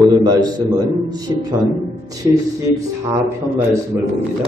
오늘 말씀은 시편 74편 말씀을 봅니다.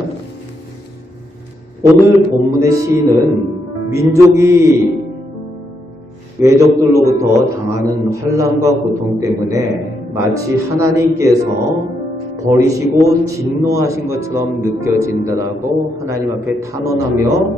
오늘 본문의 시인은 민족이 외적들로부터 당하는 환란과 고통 때문에 마치 하나님께서 버리시고 진노하신 것처럼 느껴진다라고 하나님 앞에 탄원하며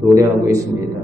노래하고 있습니다.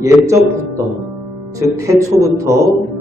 옛적부터 즉 태초부터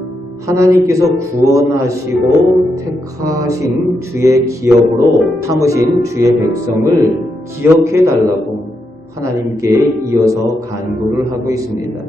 하나님께서 구원하시고 택하신 주의 기업으로 삼으신 주의 백성을 기억해 달라고 하나님께 이어서 간구를 하고 있습니다.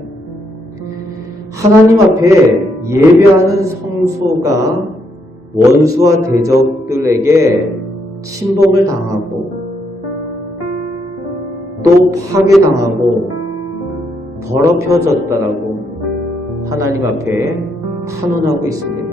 하나님 앞에 예배하는 성소가 원수와 대적들에게 침범을 당하고 또 파괴당하고 더럽혀졌다라고 하나님 앞에 탄원하고 있습니다.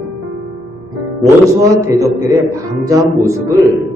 원수와 대적들의 방자한 모습을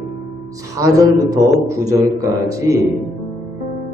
4절부터 9절까지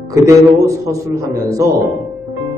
그대로 서술하면서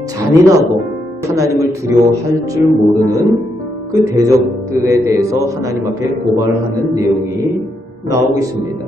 잔인하고 하나님을 두려워할 줄 모르는 그 대적들에 대해서 하나님 앞에 고발하는 내용이 나오고 있습니다.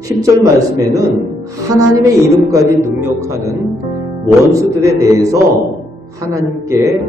10절 말씀에는 하나님의 이름까지 능력하는 원수들에 대해서 하나님께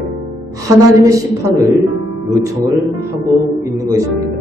하나님의 심판을 요청을 하고 있는 것입니다.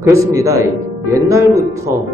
그렇습니다. 옛날부터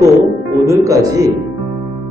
또 오늘까지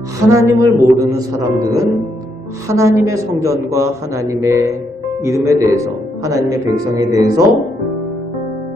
하나님을 모르는 사람들은 하나님의 성전과 하나님의 이름에 대해서 하나님의 백성에 대해서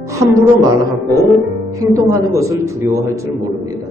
함부로 말하고 행동하는 것을 두려워할 줄 모릅니다.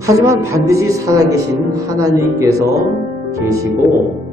하지만 반드시 살아계신 하나님께서 계시고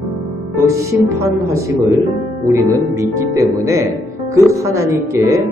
또 심판하심을 우리는 믿기 때문에 그 하나님께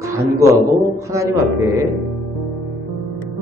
간구하고 하나님 앞에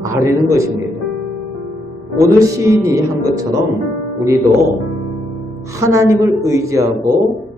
아뢰는 것입니다. 오늘 시인이 한 것처럼 우리도 하나님을 의지하고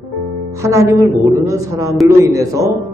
하나님을 모르는 사람들로 인해서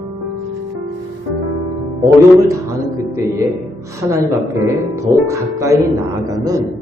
어려움을 당하는 그때에 하나님 앞에 더욱 가까이 나아가는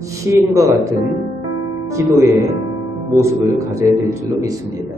시인과 같은 기도의 모습을 가져야 될 줄로 믿습니다.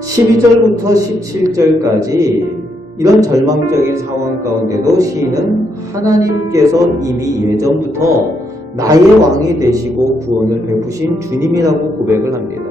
12절부터 17절까지 이런 절망적인 상황 가운데도 시인은 하나님께서 이미 예전부터 나의 왕이 되시고 구원을 베푸신 주님이라고 고백을 합니다.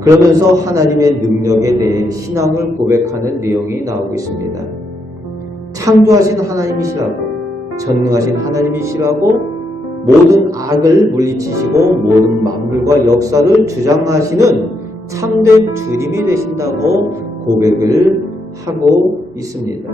그러면서 하나님의 능력에 대해 신앙을 고백하는 내용이 나오고 있습니다. 창조하신 하나님이시라고, 전능하신 하나님이시라고, 모든 악을 물리치시고 모든 만물과 역사를 주장하시는 참된 주님이 되신다고 고백을 하고 있습니다.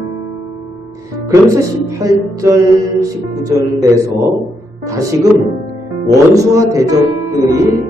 그러면서 18절, 19절에서 다시금 원수와 대적들이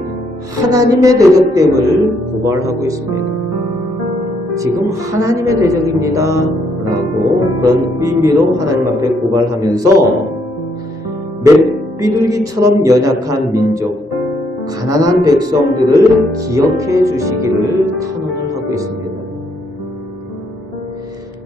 하나님의 대적됨을 고발하고 있습니다. 지금 하나님의 대적입니다. 라고 그런 의미로 하나님 앞에 고발하면서 맷 비둘기처럼 연약한 민족, 가난한 백성들을 기억해 주시기를 탄원을 하고 있습니다.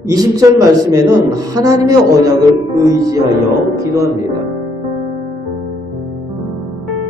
20절 말씀에는 하나님의 언약을 의지하여 기도합니다.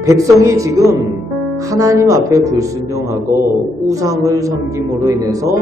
백성이 지금 하나님 앞에 불순종하고 우상을 섬김으로 인해서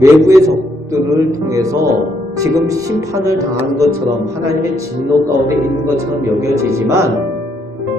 외부의 적들을 통해서 지금 심판을 당하는 것처럼 하나님의 진노 가운데 있는 것처럼 여겨지지만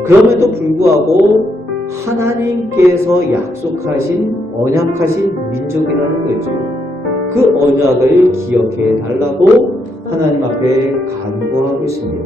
그럼에도 불구하고 하나님께서 약속하신 언약하신 민족이라는 거죠. 그 언약을 기억해 달라고 하나님 앞에 간구하고 있습니다.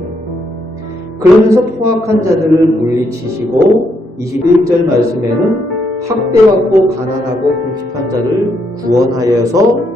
그러면서 포악한 자들을 물리치시고 21절 말씀에는 학대받고 가난하고 궁핍한 자를 구원하여서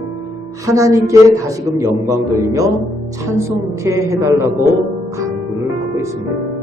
하나님께 다시금 영광 돌리며 찬송케 해달라고 간구를 하고 있습니다.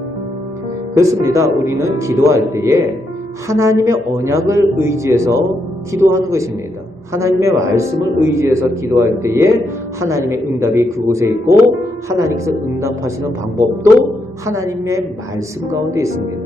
그렇습니다. 우리는 기도할 때에 하나님의 언약을 의지해서 기도하는 것입니다. 하나님의 말씀을 의지해서 기도할 때에 하나님의 응답이 그곳에 있고 하나님께서 응답하시는 방법도 하나님의 말씀 가운데 있습니다.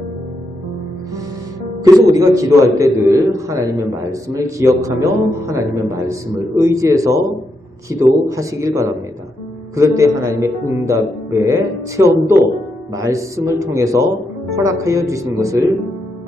그래서 우리가 기도할 때 늘 하나님의 말씀을 기억하며 하나님의 말씀을 의지해서 기도하시길 바랍니다. 그럴 때 하나님의 응답의 체험도 말씀을 통해서 허락하여 주시는 것을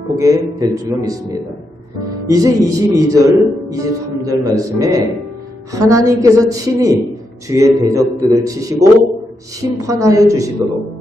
보게 될 줄로 믿습니다. 이제 22절, 23절 말씀에 하나님께서 친히 주의 대적들을 치시고 심판하여 주시도록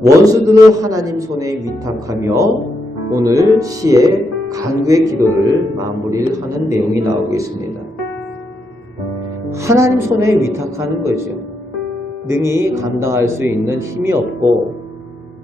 원수들을 하나님 손에 위탁하며 오늘 시의 간구의 기도를 마무리를 하는 내용이 나오고 있습니다. 하나님 손에 위탁하는 거죠. 능히 감당할 수 있는 힘이 없고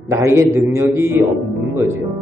나에게 능력이 없는 거죠.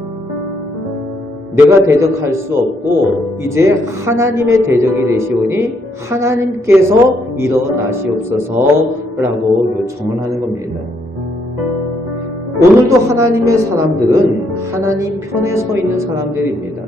내가 대적할 수 없고 이제 하나님의 대적이 되시오니 하나님께서 일어나시옵소서라고 요청을 하는 겁니다. 오늘도 하나님의 사람들은 하나님 편에 서 있는 사람들입니다.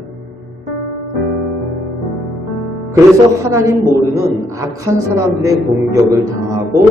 그래서 하나님 모르는 악한 사람들의 공격을 당하고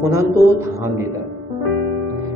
고난도 당합니다.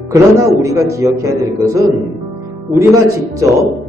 그러나 우리가 기억해야 될 것은 우리가 직접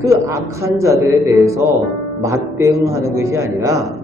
그 악한 자들에 대해서 맞대응하는 것이 아니라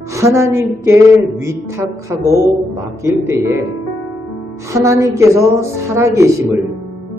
하나님께 위탁하고 맡길 때에 하나님께서 살아계심을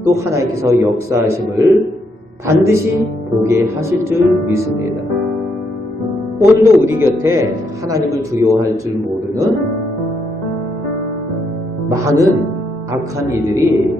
또 하나님께서 역사하심을 반드시 보게 하실 줄 믿습니다. 오늘도 우리 곁에 하나님을 두려워할 줄 모르는 많은 악한 이들이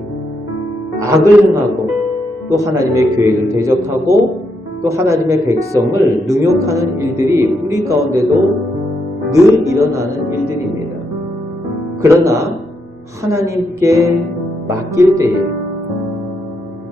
악을 행하고 또 하나님의 교회를 대적하고 또 하나님의 백성을 능욕하는 일들이 우리 가운데도 늘 일어나는 일들입니다. 그러나 하나님께 맡길 때에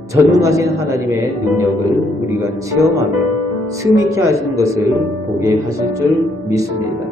전능하신 하나님의 능력을 우리가 체험하며 승리케 하시는 것을 보게 하실 줄 믿습니다.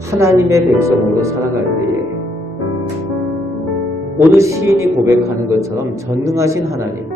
하나님의 백성으로 살아갈 때에 오늘 시인이 고백하는 것처럼 전능하신 하나님,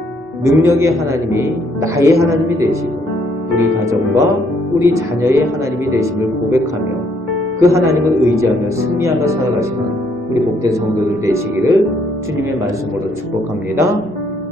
능력의 하나님이 나의 하나님이 되시고 우리 가정과 우리 자녀의 하나님이 되심을 고백하며 그 하나님을 의지하며 승리하며 살아가시는 우리 복된 성도들 되시기를 주님의 말씀으로 축복합니다.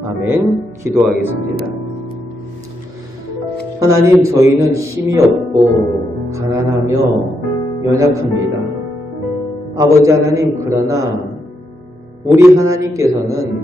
아멘. 기도하겠습니다. 하나님, 저희는 힘이 없고 가난하며 연약합니다. 아버지 하나님, 그러나 우리 하나님께서는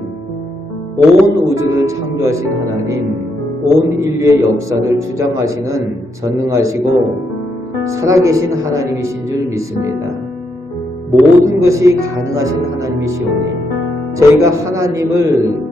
온 우주를 창조하신 하나님, 온 인류의 역사를 주장하시는 전능하시고 살아계신 하나님이신 줄 믿습니다. 모든 것이 가능하신 하나님이시오니 저희가 하나님을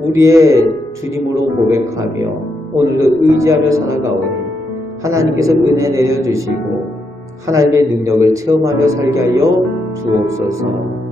우리의 주님으로 고백하며 오늘도 의지하며 살아가오니 하나님께서 은혜 내려주시고 하나님의 능력을 체험하며 살게 하여 주옵소서.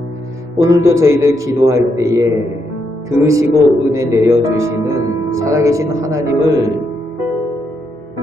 오늘도 저희들 기도할 때에 들으시고 은혜 내려주시는 살아계신 하나님을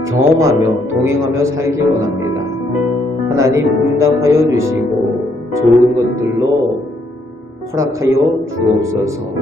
경험하며 동행하며 살길 원합니다. 하나님 응답하여 주시고 좋은 것들로 허락하여 주옵소서.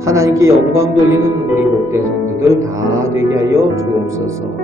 하나님께 영광 돌리는 우리 복된 성도들 다 되게 하여 주옵소서.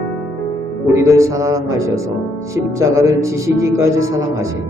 우리를 사랑하셔서 십자가를 지시기까지 사랑하신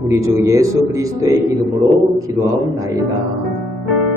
우리 주 예수 그리스도의 이름으로 기도하옵나이다.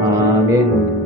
아멘.